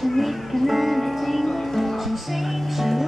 是你看得太清，清醒。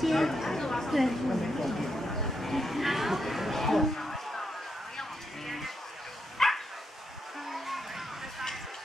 接，对。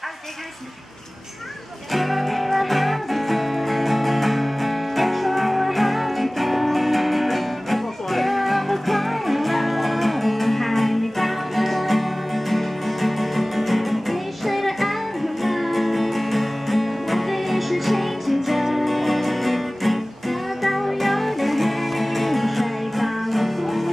二节开始。